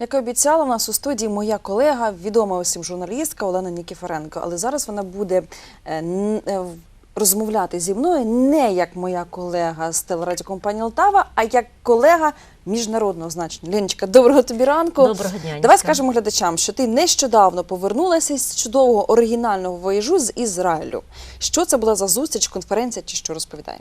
Як і обіцяла, у нас у студії моя колега, відома усім журналістка Олена Нікіфоренко. Але зараз вона буде е, е, в- розмовляти зі мною не як моя колега з телерадіокомпанії Лтава, а як колега міжнародного значення. Леночка, доброго тобі ранку. Доброго дня, Давай скажемо глядачам, що ти нещодавно повернулася з чудового оригінального воєжу з Ізраїлю. Що це була за зустріч, конференція чи що розповідає?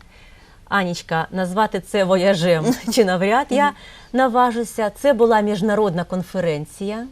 Анічка, назвати це вояжем чи навряд я наважуся. Це була міжнародна конференція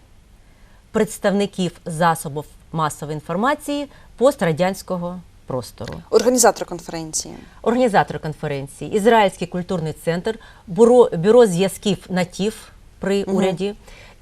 представників засобів масової інформації пострадянського простору. Організатор конференції. Організатор конференції, Ізраїльський культурний центр, бюро, бюро зв'язків НАТІВ при уряді,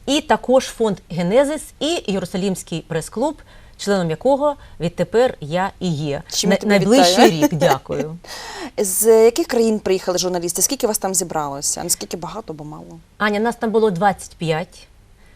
і також фонд Генезис і Єрусалімський прес-клуб, членом якого відтепер я і є. Чим На- найближчий вітаю. рік. Дякую. З яких країн приїхали журналісти? Скільки вас там зібралося? Наскільки багато, бо мало? Аня, нас там було 25.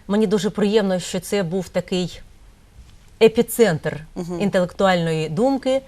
Мені дуже приємно, що це був такий епіцентр інтелектуальної думки.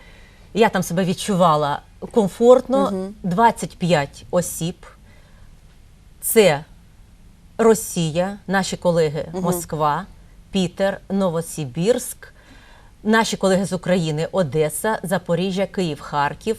Я там себе відчувала комфортно. 25 осіб. Це Росія, наші колеги Москва, Пітер, Новосибірськ, наші колеги з України, Одеса, Запоріжжя, Київ, Харків,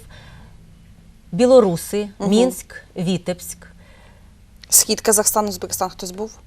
Білоруси, Мінськ, Вітебськ. Схід Казахстан, Узбекистан хтось був?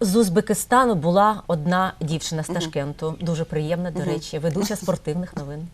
З Узбекистану була одна дівчина з Ташкенту. Дуже приємна, до речі, ведуча спортивних новин.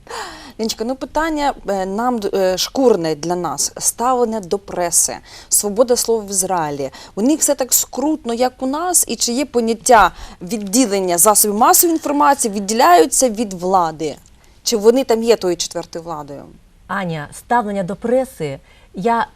Лінчка, ну питання е, нам е, шкурне для нас ставлення до преси, свобода слова в Ізраїлі. У них все так скрутно, як у нас, і чи є поняття відділення засобів масової інформації, відділяються від влади? Чи вони там є тою четвертою владою? Аня, ставлення до преси я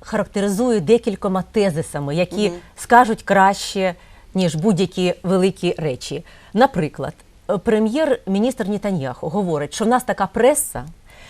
характеризую декількома тезисами, які скажуть краще, ніж будь-які великі речі. Наприклад, прем'єр-міністр Нетаньяху говорить, що в нас така преса.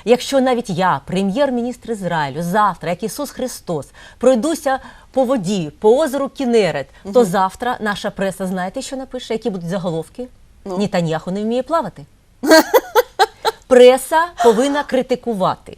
Якщо навіть я, прем'єр-міністр Ізраїлю, завтра, як Ісус Христос, пройдуся по воді, по озеру Кінерет, то завтра наша преса, знаєте, що напише, які будуть заголовки? Нетаньяху не вміє плавати. Преса повинна критикувати.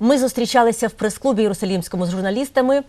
Ми зустрічалися в прес-клубі Єрусалімському з журналістами,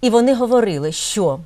і вони говорили, що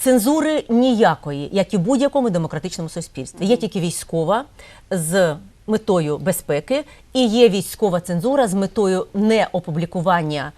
цензури ніякої, як і в будь-якому демократичному суспільстві. Є тільки військова з метою безпеки, і є військова цензура з метою неопублікування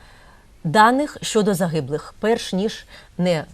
даних щодо загиблих, перш ніж не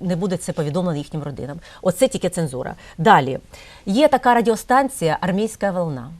не буде це повідомлено їхнім родинам. Оце тільки цензура. Далі є така радіостанція Армійська волна.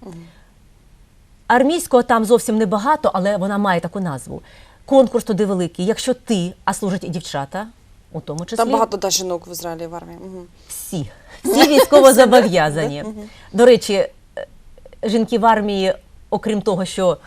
Армійського там зовсім небагато, але вона має таку назву. Конкурс туди великий. Якщо ти, а служать і дівчата, у тому числі Там багато да, жінок в Ізраїлі в армії. Угу. всі, всі військово зобов'язані. До речі, е, жінки в армії, окрім того, що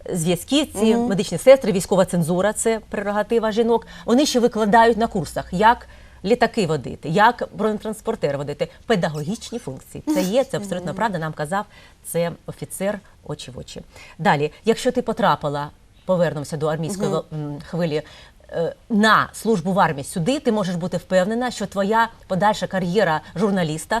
зв'язківці, медичні сестри, військова цензура це прерогатива жінок. Вони ще викладають на курсах, як літаки водити, як бронетранспортер водити, педагогічні функції. Це є, це абсолютно правда. Нам казав це офіцер очі в очі. Далі, якщо ти потрапила, повернемося до армійської м, хвилі. Е, На службу в армії сюди ти можеш бути впевнена, що твоя подальша кар'єра журналіста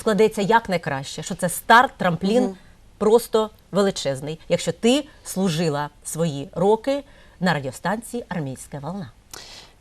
складеться якнайкраще, що це старт, трамплін просто величезний, якщо ти служила свої роки на радіостанції Армійська волна.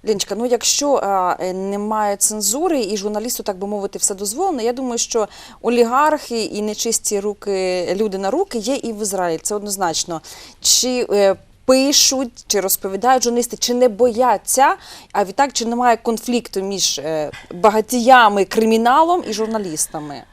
Лінчка, ну якщо а, е, немає цензури і журналісту, так би мовити, все дозволено, я думаю, що олігархи і нечисті руки, люди на руки є і в Ізраїлі. Це однозначно. Чи е, пишуть, чи розповідають журналісти, чи не бояться, а відтак, чи немає конфлікту між е, багатіями, криміналом і журналістами?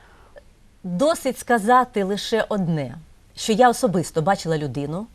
Досить сказати лише одне, що я особисто бачила людину,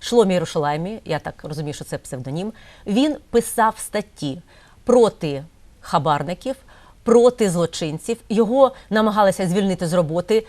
Шломі Єрушалаймі, я так розумію, що це псевдонім. Він писав статті проти хабарників, проти злочинців. Його намагалися звільнити з роботи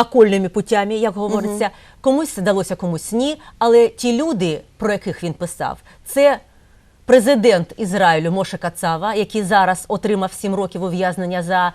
окольними путями, як говориться. Комусь це далося, комусь ні. Але ті люди, про яких він писав, це президент Ізраїлю Моше Кацава, який зараз отримав 7 років ув'язнення за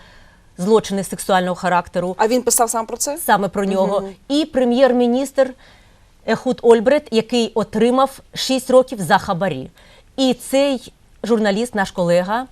злочини сексуального характеру А він писав сам про це? саме про нього, і прем'єр-міністр Ехуд Ольбрет, який отримав 6 років за хабарі. І цей журналіст, наш колега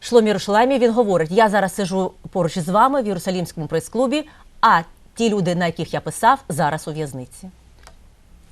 Шломі Рушламі, він говорить: я зараз сижу поруч із вами в Єрусалімському прес-клубі, а ті люди, на яких я писав, зараз у в'язниці.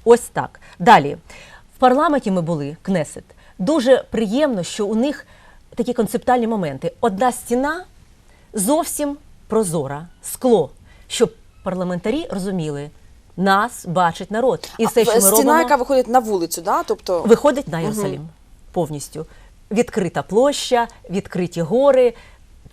Ось так. Далі. В парламенті ми були, Кнесет. Дуже приємно, що у них такі концептуальні моменти. Одна стіна зовсім прозора, скло, щоб парламентарі розуміли, нас бачить народ. І все, що ми стіна, робимо, яка виходить на вулицю, да? тобто виходить на Єрусалим повністю. Відкрита площа, відкриті гори.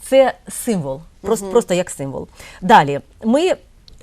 Це символ, просто, просто як символ. Далі, ми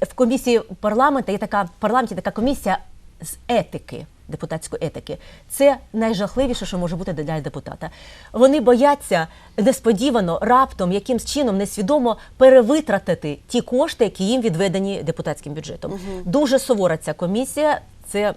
в комісії парламенту є така в парламенті така комісія з етики, депутатської етики. Це найжахливіше, що може бути для депутата. Вони бояться несподівано, раптом, якимсь чином несвідомо перевитратити ті кошти, які їм відведені депутатським бюджетом. Дуже сувора ця комісія. Це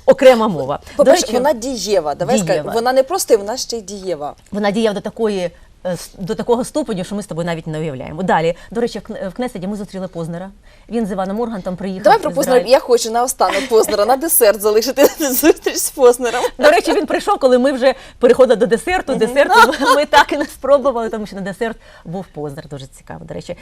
окрема мова. По-перше, вона дієва. Давай дієва. скажемо, вона не просто, вона ще й дієва. вона діяв до такої. Е, До такого ступеню, що ми з тобою навіть не уявляємо. Далі, до речі, в Кне- Кнеседі ми зустріли Познера. Він з Іваном Ургантом приїхав. Давай про Познера. Я хочу на останок Познера, на десерт залишити зустріч з Познером. До речі, він прийшов, коли ми вже переходили до десерту. Десерту ми так і не спробували, тому що на десерт був Познер. Дуже цікаво. До речі,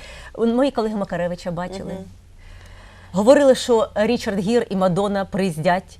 мої колеги Макаревича бачили. Говорили, що Річард Гір і Мадонна приїздять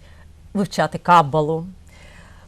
вивчати Каббалу.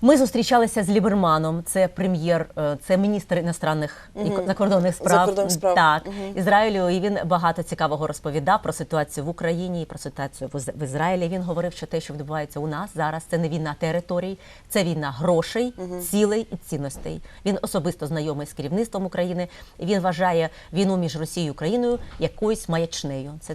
Ми зустрічалися з Ліберманом, це прем'єр, е, це міністр іностранних і Мгм. закордонних справ. Закордонних справ. Так, Мгм. Ізраїлю, і він багато цікавого розповідав про ситуацію в Україні, і про ситуацію в Із- Ізраїлі. Він говорив, що те, що відбувається у нас зараз, це не війна територій, це війна грошей, цілей і цінностей. Він особисто знайомий з керівництвом України. і Він вважає війну між Росією і Україною якоюсь маячнею. Це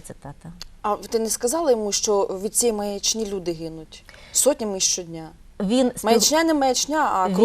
цитата. А ти не сказала йому, що від цієї маячні люди гинуть сотнями щодня? Він спіл- Маячня не маячня, а він,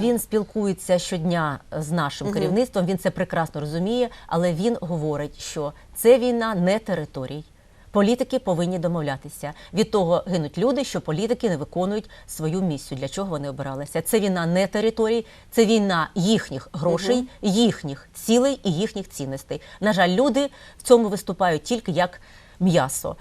він спілкується щодня з нашим керівництвом. Він це прекрасно розуміє, але він говорить, що це війна не територій. Політики повинні домовлятися. Від того гинуть люди, що політики не виконують свою місію. Для чого вони обиралися? Це війна не територій, це війна їхніх грошей, їхніх цілей і їхніх цінностей. На жаль, люди в цьому виступають тільки як м'ясо.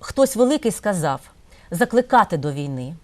Хтось великий сказав закликати до війни.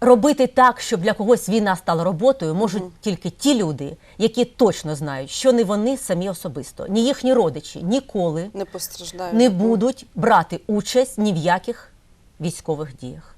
Робити так, щоб для когось війна стала роботою, можуть тільки ті люди, які точно знають, що не вони самі особисто, ні їхні родичі ніколи Не постраждають. не будуть брати участь ні в яких військових діях.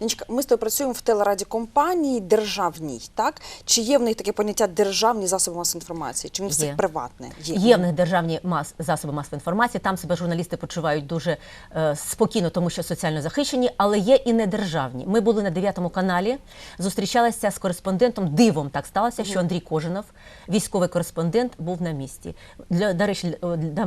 Леночка, ми з тобою працюємо в телераді компанії державній, так? Чи є в них таке поняття державні засоби масової інформації? Чи в них все приватне? Є в них державні мас, засоби масової інформації. Там себе журналісти почувають дуже е, спокійно, тому що соціально захищені, але є і недержавні. Ми були на 9 каналі, зустрічалися з кореспондентом. Дивом так сталося, що Андрій Кожинов, військовий кореспондент, був на місці. Для, до речі, для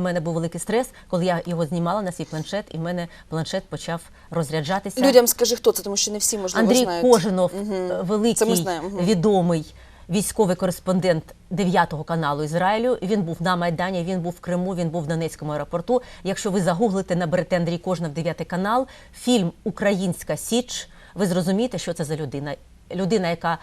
мене був великий стрес, коли я його знімала на свій планшет, і в мене планшет почав розряджатися. Людям скажи, хто це, тому що не всі можливо Андрій знають. Кожинов, ми великий, знаємо. Мгм. відомий військовий кореспондент 9 каналу Ізраїлю. Він був на Майдані, він був в Криму, він був в Донецькому аеропорту. Якщо ви загуглите, наберете Андрій Кожинов 9 канал, фільм Українська Січ, ви зрозумієте, що це за людина. Людина, яка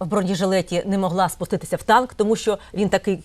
в бронежилеті не могла спуститися в танк, тому що він такий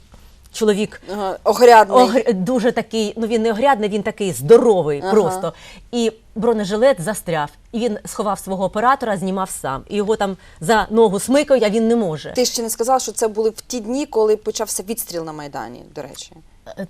чоловік Ага, Огрядний. Огр- дуже такий, ну він не огрядний, він такий здоровий Ага. просто. І бронежилет застряв. І він сховав свого оператора, знімав сам. І його там за ногу смикають, а він не може. Ти ще не сказала, що це були в ті дні, коли почався відстріл на Майдані, до речі.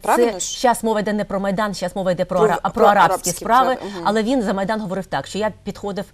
Правильно Це ж? зараз мова йде не про Майдан, зараз мова йде про, Про- про, про арабські, арабські справи. справи, мгм. Але він за Майдан говорив так, що я підходив.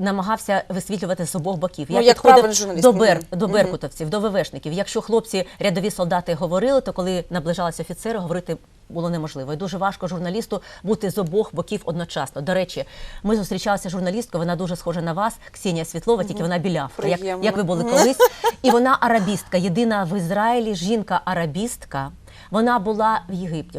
Намагався висвітлювати з обох боків. Ну, як підходив до, бер, до беркутовців, до ВВшників. Якщо хлопці, рядові солдати говорили, то коли наближалися офіцери, говорити було неможливо. І дуже важко журналісту бути з обох боків одночасно. До речі, ми зустрічалися з журналісткою, вона дуже схожа на вас, Ксенія Світлова, тільки вона білявка, як, як ви були колись. І вона арабістка, єдина в Ізраїлі жінка-арабістка. Вона була в Єгипті.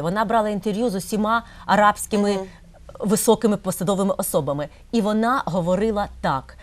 Вона брала інтерв'ю з усіма арабськими високими посадовими особами. І вона говорила так.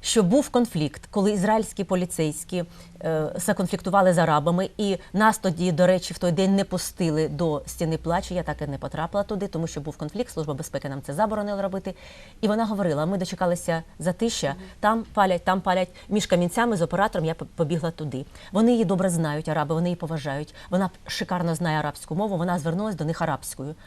Що був конфлікт, коли ізраїльські поліцейські е, законфліктували з арабами, і нас тоді, до речі, в той день не пустили до стіни плачу. Я так і не потрапила туди, тому що був конфлікт. Служба безпеки нам це заборонила робити. І вона говорила: ми дочекалися затища, там палять, там палять. Між камінцями з оператором я побігла туди. Вони її добре знають, араби, вони її поважають. Вона шикарно знає арабську мову. Вона звернулася до них арабською.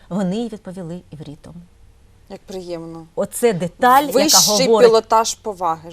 Вони їй відповіли іврітом. Як приємно. Оце деталь, яка Вищий говорить. пілотаж поваги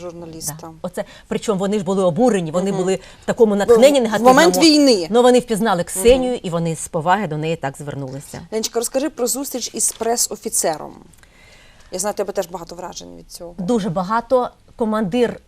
Да. Оце причому вони ж були обурені, вони були в такому натхненні В момент війни. Ну вони впізнали Ксенію, і вони з поваги до неї так звернулися. Леночка, розкажи про зустріч із прес-офіцером. Я знаю, тебе теж багато вражень від цього. Дуже багато командир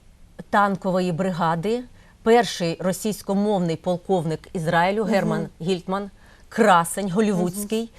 танкової бригади перший російськомовний полковник Ізраїлю Герман Гільтман, красень голівудський,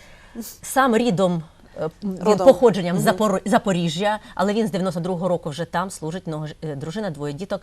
сам рідом. Е, Родом. походженням з Запор... Запоріжжя, але він з 92-го року вже там служить, нього е, дружина, двоє діток.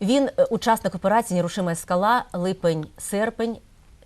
Він е, учасник операції Нерушима скала, липень-серпень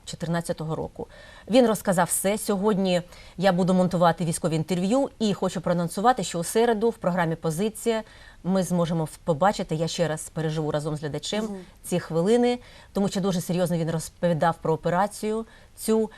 2014 року. Він розказав все. Сьогодні я буду монтувати військові інтерв'ю і хочу проанонсувати, що у середу в програмі Позиція ми зможемо побачити. Я ще раз переживу разом з глядачем ці хвилини, тому що дуже серйозно він розповідав про операцію цю,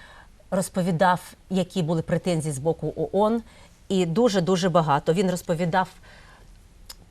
розповідав, які були претензії з боку ООН, і дуже дуже багато. Він розповідав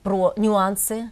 про нюанси,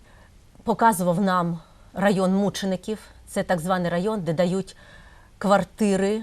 показував нам район мучеників. Це так званий район, де дають квартири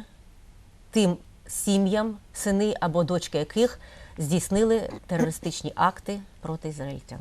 тим сім'ям, сини або дочки яких здійснили терористичні акти проти ізраїльтян.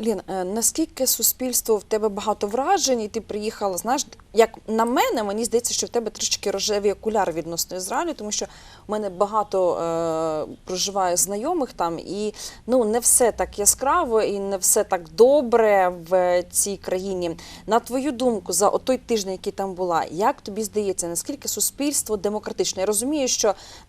Лін, е, наскільки суспільство в тебе багато вражень, і ти приїхала, знаєш, як на мене, мені здається, що в тебе трішки рожеві окуляри відносно Ізраїлю, тому що в мене багато е, проживає знайомих там, і ну не все так яскраво і не все так добре в цій країні. На твою думку, за той тиждень, який там була, як тобі здається, наскільки суспільство демократичне? Я розумію, що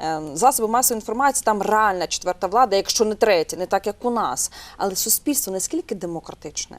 е, засоби масової інформації там реальна четверта влада, якщо не третя, не так як у нас. Але суспільство наскільки демократичне?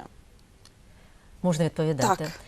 Можна відповідати. Так.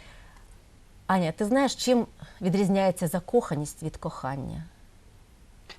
Аня, ти знаєш, чим відрізняється закоханість від кохання?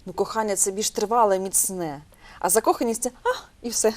Ну, кохання це більш тривале, міцне. А закоханість це а, і все.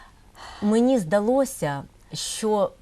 Мені здалося, що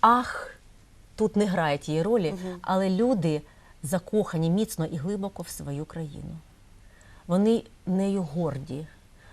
ах тут не грає тієї ролі, але люди закохані міцно і глибоко в свою країну. Вони нею горді,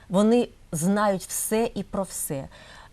вони знають все і про все.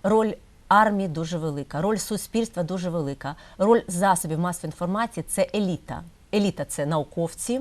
Роль армії дуже велика, роль суспільства дуже велика, роль засобів масової інформації це еліта. Еліта це науковці,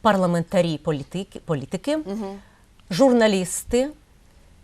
парламентарі, політики, політики журналісти,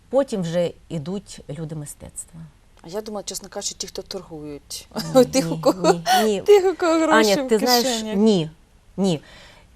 потім вже йдуть люди мистецтва. А я думала, чесно кажучи, ті, хто торгують. Ні, Тих, у ні, кого, ні, ні. тих, у кого гроші Аня, в ти знаєш, ні, ні.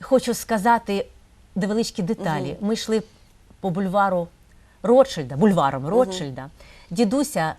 Хочу сказати невеличкі деталі. Ми йшли по бульвару Ротшильда, бульваром Ротшильда. Дідуся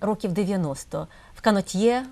років 90 в канотьє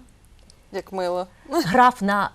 Як мило. грав на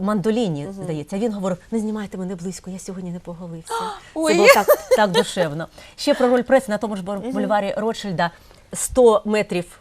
мандоліні, здається. Він говорив: не знімайте мене близько, я сьогодні не поголився. Ой. Це було так, так душевно. Ще про роль преси на тому ж бульварі Ротшильда 100 метрів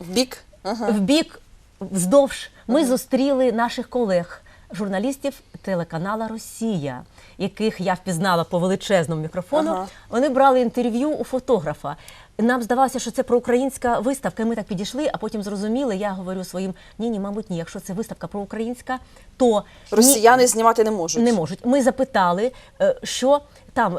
В бік. Ага. в бік вздовж ми зустріли наших колег, журналістів телеканала Росія, яких я впізнала по величезному мікрофону. Ага. Вони брали інтерв'ю у фотографа. Нам здавалося, що це проукраїнська виставка. і Ми так підійшли, а потім зрозуміли. Я говорю своїм ні, ні, мабуть, ні. Якщо це виставка проукраїнська, то ні- Росіяни знімати не можуть. не можуть. Ми запитали, е, що там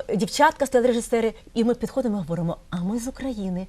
дівчатка стояли режисери, і ми підходимо і говоримо: а ми з України.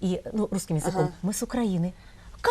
І ну, русским язиком, Ага. ми з України.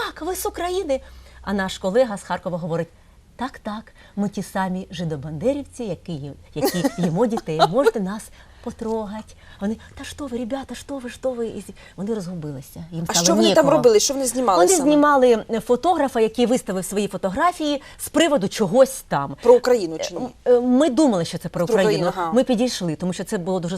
Як ви з України? А наш колега з Харкова говорить: так, так, ми ті самі жидобандерівці, які, які їмо дітей, можете нас потрогати. Вони, та що ви, ребята, що ви, що ви? І вони розгубилися. Їм А стало що вони там робили? Що вони знімали Вони саме? знімали фотографа, який виставив свої фотографії з приводу чогось там. Про Україну чи ні? Е, Ми думали, що це про Про Україну, Україну. Ми підійшли, тому що це було дуже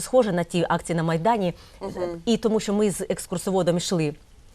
схоже на ті акції на Майдані. І тому, що ми з екскурсоводом йшли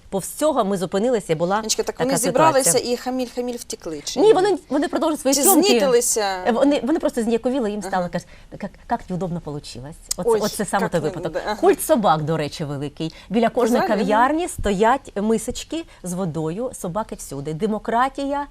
повз цього, ми зупинилися. Була Нічка, так така вони зібралися ситуація. і хаміль-хаміль втекли. Чи Ні, вони, вони продовжують свої Чи зйомки. знітилися? Е, Вони, вони просто зніяковіли, їм стало кажуть, як, як неудобно вийшло. Оце, Ой, оце саме той випадок. да. Культ собак, до речі, великий. Біля кожної кав'ярні стоять мисочки з водою, собаки всюди. Демократія.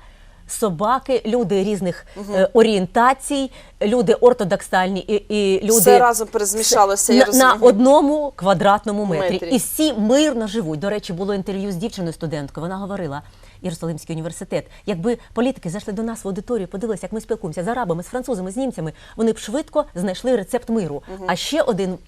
Собаки, люди різних е, орієнтацій, люди ортодоксальні і, і люди Все разом перезмішалося, я на, розумію. на одному квадратному метрі. Метрі. І всі мирно живуть. До речі, було інтерв'ю з дівчиною студенткою. Вона говорила. Єрусалимський університет. Якби політики зайшли до нас в аудиторію, подивилися, як ми спілкуємося з арабами, з французами, з німцями, вони б швидко знайшли рецепт миру. А ще один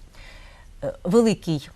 е, великий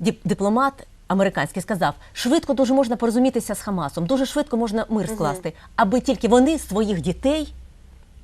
діп- дипломат американський сказав: швидко дуже можна порозумітися з Хамасом, дуже швидко можна мир скласти, аби тільки вони своїх дітей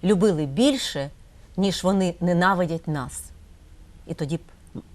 любили більше, ніж вони ненавидять нас. І тоді б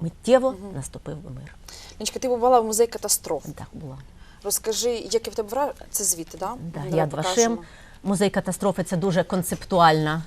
миттєво наступив би мир. Нічка, ти побувала в музей катастроф. Так було. Розкажи, яке в тебе враження? Це звідти, так? Да, Яд покажемо. Вашем. Музей катастрофи це дуже концептуальна.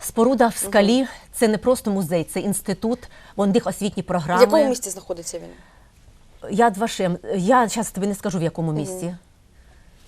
Споруда в скалі це не просто музей, це інститут, вон них освітні В програми. якому місті знаходиться він? Яд Вашем. Я зараз тобі не скажу в якому місці.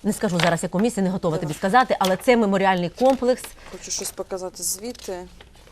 Не скажу зараз, яку місце, не готова тобі сказати, але це меморіальний комплекс, Хочу щось показати звідти.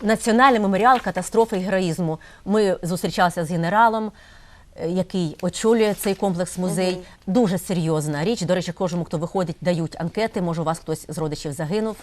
національний меморіал катастрофи і героїзму. Ми зустрічалися з генералом, е, який очолює цей комплекс музей. Дуже серйозна річ. До речі, кожному, хто виходить, дають анкети. Може, у вас хтось з родичів загинув.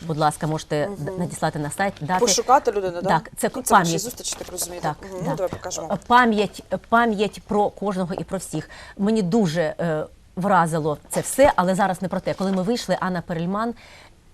Будь ласка, можете д- надіслати на сайт. Дати. Пошукати людину, да? Так, це ну, це пам'ять. зустрічі, так розумієте. Так, Мгм, да. Ну, давай покажемо. Пам'ять, пам'ять про кожного і про всіх. Мені дуже е, вразило це все, але зараз не про те. Коли ми вийшли, Анна Перельман,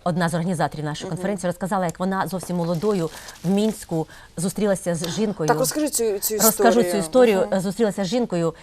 одна з організаторів нашої конференції, розказала, як вона зовсім молодою в Мінську зустрілася з жінкою. Так, розкажи цю, цю історію. Розкажу цю історію. Мгм. Зустрілася з жінкою.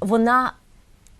Вона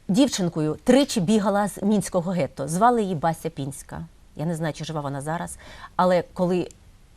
дівчинкою тричі бігала з мінського гетто. Звали її Бася Пінська. Я не знаю, чи жива вона зараз. Але коли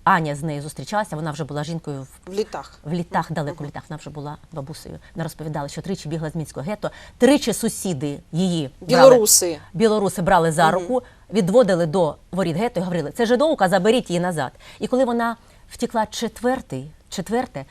Аня з нею зустрічалася, вона вже була жінкою в В літах. в літах, далеко в літах, вона вже була бабусею. Вона розповідала, що тричі бігла з мінського гетто, тричі сусіди її брали- Білоруси. білоруси брали за руку, відводили до воріт гетто і говорили, це жидовка, заберіть її назад. І коли вона втекла четвертий, четверте,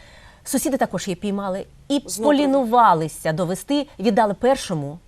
сусіди також її піймали і Знову. полінувалися довести, віддали першому.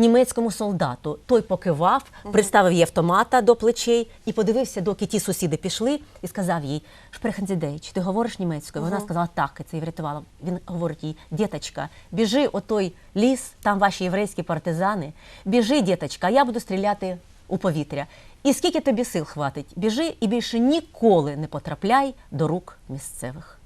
Німецькому солдату той покивав, приставив їй автомата до плечей і подивився, доки ті сусіди пішли, і сказав їй: Шпрехензідейч, ти говориш німецькою? Вона сказала так, і це її врятувало. Він говорить їй: діточка, біжи о той ліс, там ваші єврейські партизани. Біжи, діточка, а я буду стріляти у повітря. І скільки тобі сил хватить? Біжи і більше ніколи не потрапляй до рук місцевих.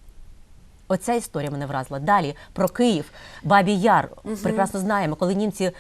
Оця історія мене вразила. Далі про Київ, Бабій Яр. Прекрасно знаємо, коли німці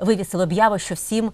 вивісили об'яву, що всім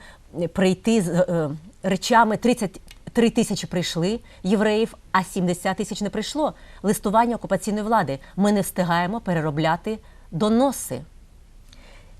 прийти з е, речами 33 тисячі прийшли євреїв, а 70 тисяч не прийшло. Листування окупаційної влади. Ми не встигаємо переробляти доноси.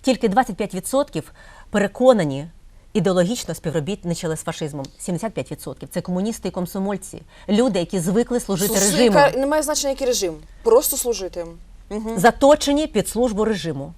Тільки 25% переконані ідеологічно співробітничали з фашизмом. 75% – це комуністи і комсомольці, люди, які звикли служити Служи- режиму. яка- Немає значення, який режим. Просто служити. Мгм. заточені під службу режиму.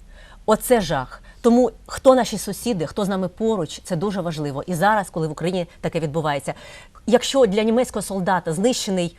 Оце жах. Тому хто наші сусіди, хто з нами поруч, це дуже важливо. І зараз, коли в Україні таке відбувається. Якщо для німецького солдата знищений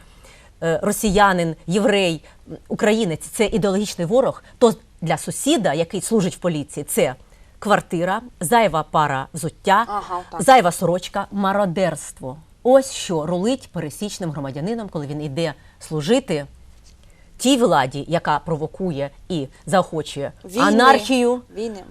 е, росіянин, єврей, українець це ідеологічний ворог, то для сусіда, який служить в поліції, це квартира, зайва пара взуття, Ага, зайва сорочка, мародерство. Ось що рулить пересічним громадянином, коли він йде служити тій владі, яка провокує і заохочує Війни. анархію Війни.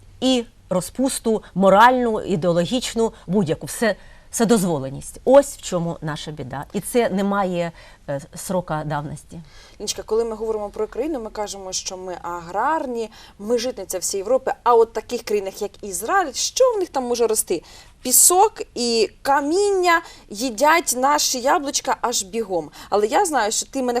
і розпусту, моральну, ідеологічну, будь-яку все. Вседозволеність. Ось в чому наша біда. І це не має е, срока давності. Ліночка, коли ми говоримо про країну, ми кажемо, що ми аграрні, ми житниця всієї Європи. А от таких країнах, як Ізраїль, що в них там може рости? Пісок і каміння їдять наші яблучка аж бігом. Але я знаю, що ти мене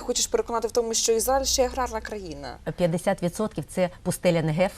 хочеш переконати в тому, що Ізраїль ще аграрна країна. 50% це пустеля Негев,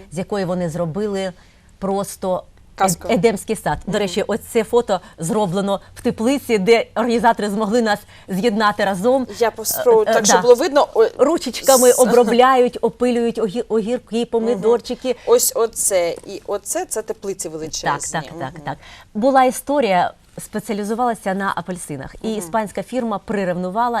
з якої вони зробили просто Казку. Едемський сад. До речі, ось це фото зроблено в теплиці, де організатори змогли нас з'єднати разом. Я поспробую Е, е, так, щоб було видно. Ручечками обробляють, опилюють огі- огірки, помидорчики. Ось оце і оце це теплиці величезні. так, так, Мгм. так. Була історія, спеціалізувалася на апельсинах. І іспанська фірма приревнувала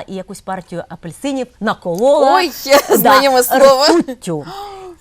і якусь партію апельсинів наколола. Ой, знайоме слово. ртуттю.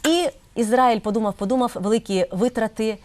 І Ізраїль подумав, подумав, великі витрати.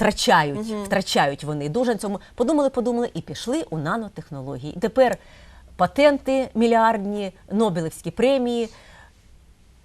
Втрачають, втрачають вони дуже на цьому. Подумали, подумали і пішли у нанотехнології. І тепер патенти мільярдні, Нобелівські премії,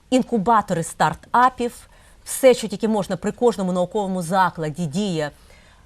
інкубатори стартапів, все, що тільки можна при кожному науковому закладі діє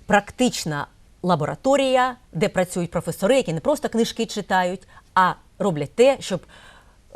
практична лабораторія, де працюють професори, які не просто книжки читають, а роблять те, щоб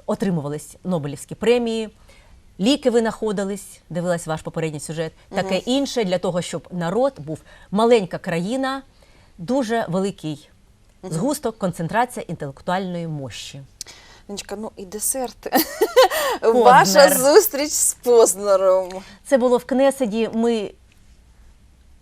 отримувались Нобелівські премії. Ліки винаходились, дивилась ваш попередній сюжет, таке інше для того, щоб народ був маленька країна, дуже великий згусток, концентрація інтелектуальної мощі. Нічка, ну і десерт. Познер. Ваша зустріч з Познером. Це було в Кнеседі. Ми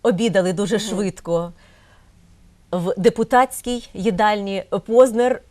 обідали дуже швидко в депутатській їдальні Познер.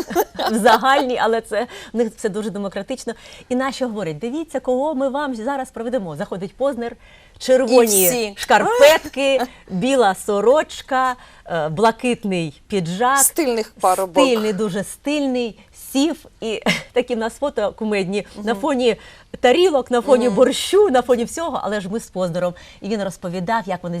В загальній, але це в них все дуже демократично. І наші говорять: дивіться, кого ми вам зараз проведемо. Заходить Познер, червоні шкарпетки, біла сорочка, е, блакитний піджак. Стильних парубок. Стильний, дуже стильний, сів і такі в нас фото кумедні. На фоні тарілок, на фоні борщу, на фоні всього, але ж ми з Познером. І він розповідав, як вони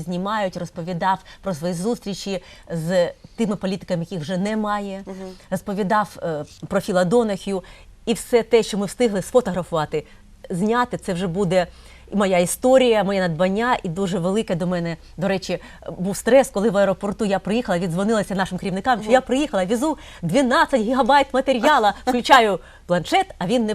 знімають, розповідав про свої зустрічі з тими політиками, яких вже немає, розповідав е, про Філа Донахю. І все те, що ми встигли сфотографувати, зняти, це вже буде моя історія, моє надбання, і дуже велике до мене. До речі, був стрес, коли в аеропорту я приїхала, віддзвонилася нашим керівникам, що я приїхала, везу 12 гігабайт матеріала, включаю планшет, а він не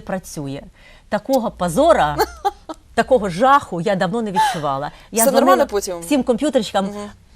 працює. Такого позора. Такого жаху я давно не відчувала. Я Все нормально потім? всім комп'ютерчикам,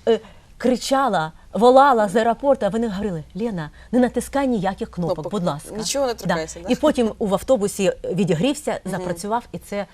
е, кричала, волала з аеропорту, а вони говорили: Лена, не натискай ніяких кнопок, Кнопок. будь ласка. Нічого не торкайся, да? І потім в автобусі відігрівся, запрацював, і це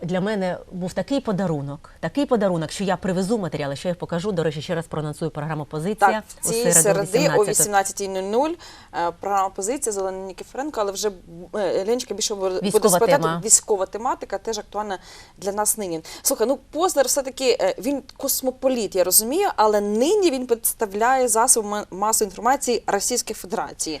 для мене був такий подарунок, такий подарунок, що я привезу матеріали, що я їх покажу. До речі, ще раз проанонсую програму Позиція Так, в у цій середу, середи о 18.00 е, програма позиція Зелена Нікіфоренко, але вже е, Леночка більше буде буде Військова розповідати. тема. Військова тематика теж актуальна для нас нині. Слухай, ну Познер все-таки е, він космополіт, я розумію, але нині він представляє засоби ма- масової інформації Російської Федерації.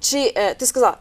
Чи ти сказала,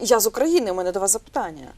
я з України, у мене до вас запитання.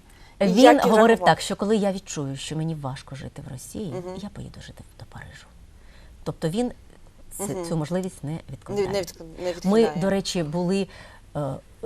Він Як говорив так, що коли я відчую, що мені важко жити в Росії, я поїду жити до Парижу. Тобто він ц- цю можливість не відкладає. Не- не відк- Ми, до речі, були е,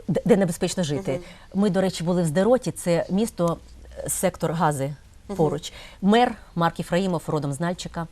де небезпечно жити. Ми, до речі, були в Здероті, це місто, е, сектор Гази поруч. Мер Марк Іфраїмов, родом з Нальчика,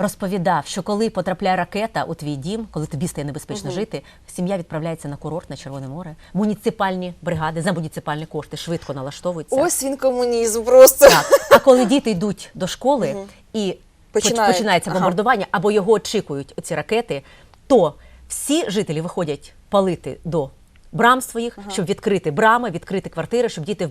розповідав, що коли потрапляє ракета у твій дім, коли тобі стає небезпечно жити, сім'я відправляється на курорт на Червоне море. Муніципальні бригади за муніципальні кошти швидко налаштовуються. Ось він комунізм просто. Так. А коли діти йдуть до школи і Починають, починається ага. бомбардування, або його очікують ці ракети, то всі жителі виходять палити до брам своїх, щоб відкрити брами, відкрити квартири, щоб діти в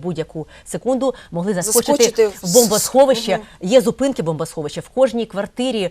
будь-яку секунду могли заскочити, Заскочити в бомбосховище. бомбосховище. Є зупинки бомбосховища. В кожній квартирі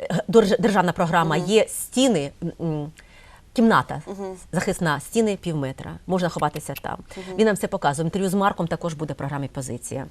е, державна програма, є стіни. Кімната Кімната захисна, стіни пів метра. Можна ховатися там. Він нам це показує. Інтерв'ю з Марком також буде в програмі Позиція.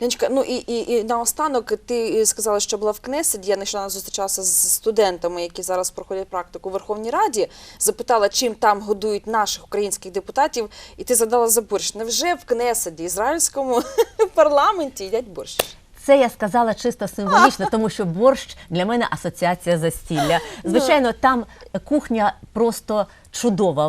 Леночка, ну і, і, і наостанок ти сказала, що була в Кнеседі. Я нещодавно зустрічалася з студентами, які зараз проходять практику у Верховній Раді. Запитала, чим там годують наших українських депутатів, і ти задала за борщ. Невже в Кнеседі, ізраїльському парламенті їдять борщ? Це я сказала чисто символічно, тому що борщ для мене асоціація застілля. Звичайно, там кухня просто чудова,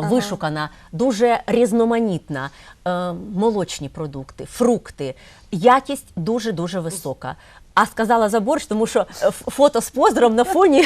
вишукана, дуже різноманітна. Е, молочні продукти, фрукти, якість дуже дуже висока. А сказала за борщ, тому що е, фото з поздром на фоні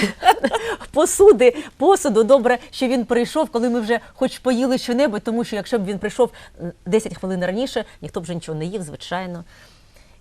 посуди, посуду. Добре, що він прийшов, коли ми вже хоч поїли що-небудь, тому що якщо б він прийшов м, 10 хвилин раніше, ніхто б вже нічого не їв, звичайно.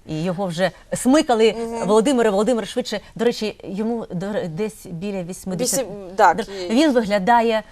І його вже смикали Володимире, Володимир швидше. До речі, йому десь біля 80. Вісім- так, Він виглядає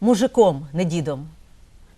мужиком, не дідом.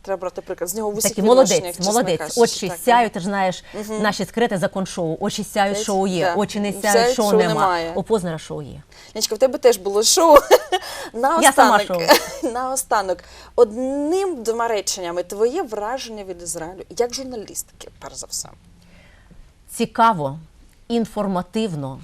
Треба брати приклад. З нього в усіх Такий молодець, молодець. Очі Так, сяють, ти ж знаєш, наші секрети закон шоу. Очі сяють, Десь, шоу є, да. очі не Сяють, сяють, шоу шоу нема. немає. У Познера шоу є. Леночка, в тебе теж було шоу. Я сама Наостанок, наостанок, одним двома реченнями, твоє враження від Ізраїлю, як журналістики, перш за все. цікаво, інформативно,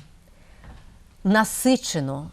насичено.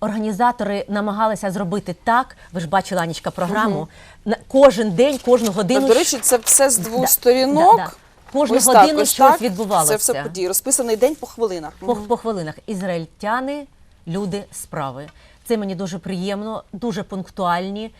Організатори намагалися зробити так. Ви ж бачили Анічка програму. На кожен день, кожну годину. До речі, це все з двох Да, сторінок. да, да. Кожну Ось годину так, ось щось так. відбувалося. Це все події. Розписаний день по хвилинах. по, по хвилинах. Ізраїльтяни, люди справи. Це мені дуже приємно, дуже пунктуальні,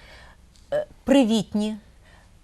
е, привітні.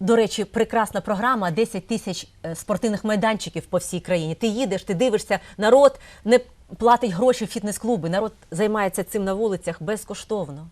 До речі, прекрасна програма, 10 тисяч е, спортивних майданчиків по всій країні. Ти їдеш, ти дивишся, народ не платить гроші в фітнес-клуби, народ займається цим на вулицях безкоштовно.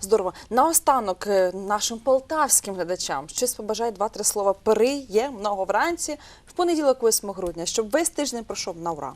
Здорово. Наостанок е, нашим полтавським глядачам щось побажай два-три слова. Пери є много вранці в понеділок, 8 грудня, щоб весь тиждень пройшов на ура.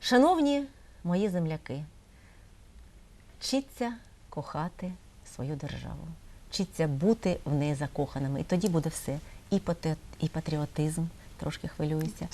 Шановні мої земляки, вчіться кохати свою державу, вчіться бути в неї закоханими. І тоді буде все. І, патріотизм, трошки хвилююся,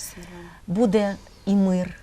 буде і мир,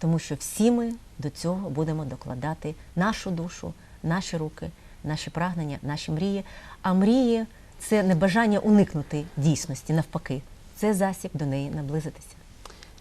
тому що всі ми до цього будемо докладати нашу душу, наші руки, наші прагнення, наші мрії. А мрії це не бажання уникнути дійсності, навпаки, це засіб до неї наблизитися.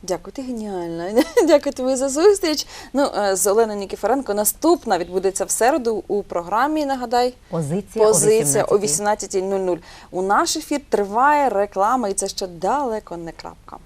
Дякую, ти геніальна. Дякую тобі за зустріч. Ну, е, з Оленою Нікіфоренко наступна відбудеться в середу у програмі. Нагадай. Позиція, Позиція о о 18:00. 18.00. У наш ефір триває реклама, і це ще далеко не крапка.